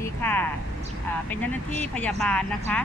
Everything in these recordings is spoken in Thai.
ดีค่ะะเป็นเจ้าหน้าที่พยาบาลนะคะ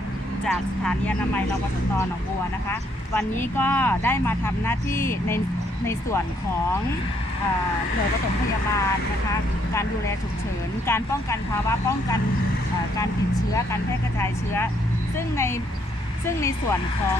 จากสถานีอนามัยรปสตหนองบัวนะคะ วันนี้ก็ได้มาทำหน้าที่ในในส่วนของอหน่วยปฐมพยาบาลนะคะ การดูแลฉุกเฉิน การป้องกันภาวะป้องกันการติดเชื้อ การแพร่กระจายเชื้อ ซึ่งใน ซึ่งในส่วนของ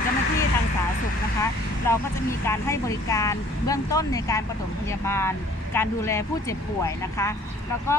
เจ้าหน้าที่ทางสาธารณสุขนะคะ เราก็จะมีการให้บริการเบื้องต้นในการปฐมพยาบาล การดูแลผู้เจ็บป่วยนะคะ แล้วก็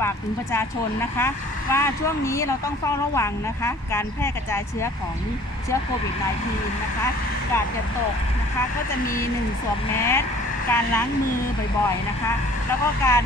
ฝากถึงประชาชนนะคะ ว่าช่วงนี้เราต้องเฝ้าระวังนะคะ การแพร่กระจายเชื้อของเชื้อโควิด -19 นะคะกาดอย่าตกนะคะ ก็จะมีหนึ่งสวมแมส การล้างมือบ่อยๆนะคะ แล้วก็การ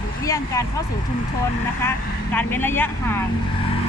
หลีกเลี่ยงการเข้าสู่ชุมชนนะคะ การเว้นระยะห่าง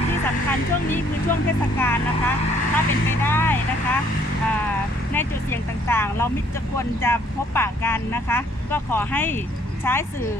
ที่สำคัญช่วงนี้คือช่วงเทศกาลนะคะ ถ้าเป็นไปได้นะคะในจุดเสี่ยงต่างๆ เราไม่จะควรจะพบปะกันนะคะ ก็ขอให้ใช้สื่อ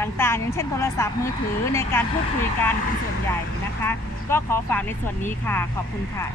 ต่างๆ อย่างเช่นโทรศัพท์มือถือในการพูดคุยกันเป็นส่วนใหญ่นะคะ ก็ขอฝากในส่วนนี้ค่ะ ขอบคุณค่ะ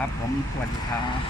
ครับผมสวัสดีครับ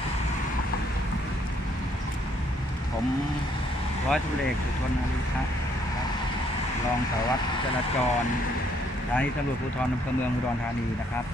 ผมร้อยตุเลกสุชนอารีครับ รองสารวัตรจราจรสถานีตำรวจภูธรอำเภอเมืองอุดรธานีนะครับ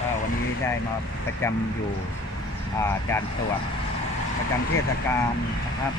ก็วันนี้ได้มาประจำอยู่าด่านตรวจประจำเทศกาลนะครับ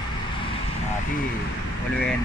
ที่บริเวณ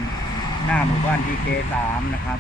หน้าหมู่บ้านดีเจสามนะครับ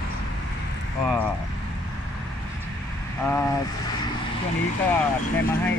ก็อ่า ช่วงนี้ก็ได้มาให้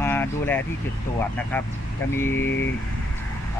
มาดูแลที่จุดตรวจนะครับ จะมี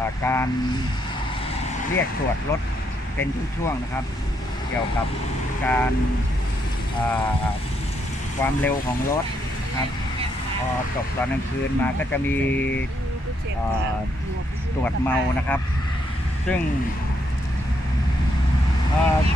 าการเรียกตรวจรถเป็นช่วงๆนะครับ เกี่ยวกับการาความเร็วของรถครับพอตกตอนกลางคืนมาก็จะมีตรวจเมานะครับ ซึ่ง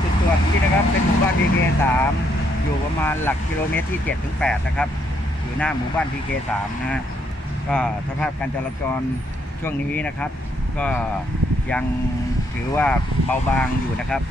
จุดตรวจที่นะครับเป็นหมู่บ้านพีเคสาม อยู่ประมาณหลักกิโลเมตรที่เจ็ดถึงแปดนะครับ อยู่หน้าหมู่บ้านพีเคสามนะฮะก็สภาพการจราจรช่วงนี้นะครับ ก็ยังถือว่าเบาบางอยู่นะครับ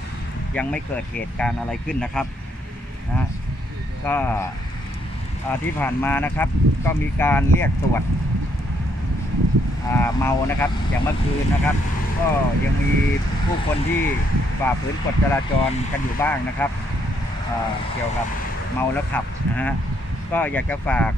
ยังไม่เกิดเหตุการณ์อะไรขึ้นนะครับนะฮะก็ที่ผ่านมานะครับ ก็มีการเรียกตรวจเมานะครับ อย่างเมื่อคืนนะครับ ก็ยังมีผู้คนที่ฝ่าฝืนกฎจราจรกันอยู่บ้างนะครับ เกี่ยวกับเมาแล้วขับนะฮะก็อยากจะฝาก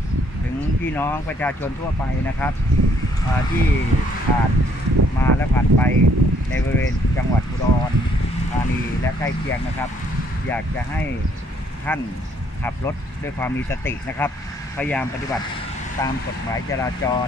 ถึงพี่น้องประชาชนทั่วไปนะครับที่ผ่านมาและผ่านไปในบริเวณจังหวัดอุดรธานีและใกล้เคียงนะครับ อยากจะให้ท่านขับรถด้วยความมีสตินะครับ พยายามปฏิบัติตามกฎหมายจราจร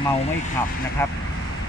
เมาไม่ขับนะครับ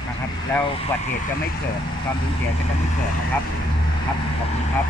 นะครับ แล้วอุบัติเหตุจะไม่เกิดความสูญเสียก็จะไม่เกิดนะครับครับขอบคุณครับ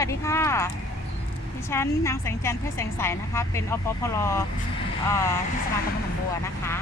วัสดีค่ะ ดิฉันนางแสงจันทร์เพชรแสงใสนะคะ เป็นอปพลเอ่อที่สมาคมหนองบัวนะคะ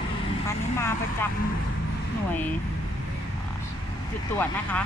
อืมวันนี้มาประจำหน่วยเอ่อจุดตรวจนะคะ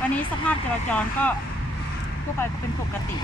วันนี้สภาพจราจรก็ทั่วไปก็เป็นปกติ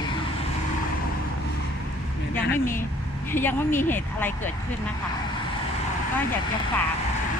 ยังไม่มียังไม่มีเหตุอะไรเกิดขึ้นนะคะเอ่อก็อยากจะฝากถึง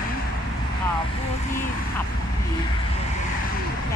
เอ่อผู้ที่ขับขี่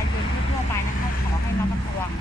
ยนยนทั่วไปนะคะขอให้ระมัดระวัง